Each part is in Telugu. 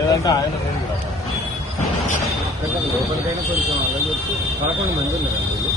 లేదంటే ఆయన నేను. లోపలికైనా కొంచెం అలా చెప్పి పదకొండు మంది ఉన్నారండి వీళ్ళు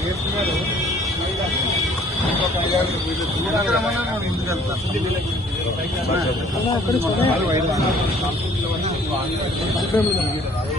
చేస్తున్నారు.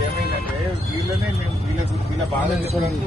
ఏమైందంటే వీళ్ళనే మేము వీళ్ళ వీళ్ళ బాధ చెప్పడానికి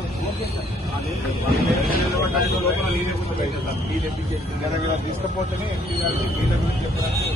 వీళ్ళ తీసుకపోతేనే ఎంపీ గారు వీళ్ళ గురించి చెప్పడానికి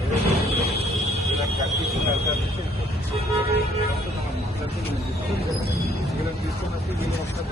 వీళ్ళకి వీళ్ళు వస్తారు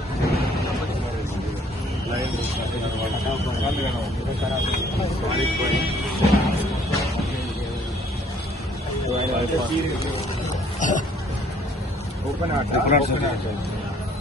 ఓపెన్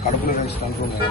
కడుపులో రెండు స్టంట్లు ఉన్నాయి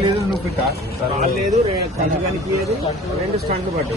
లేదు నువ్వు పెట్టా లేదు రెండు స్టంట్లు పట్టు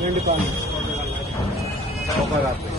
రెండు కాదు ఒక రాత్రి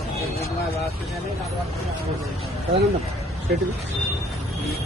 చెట్టు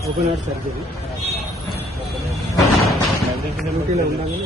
ఓపెన్ హార్ట్ సర్జరీ డ్యూటీలో ఉండగానే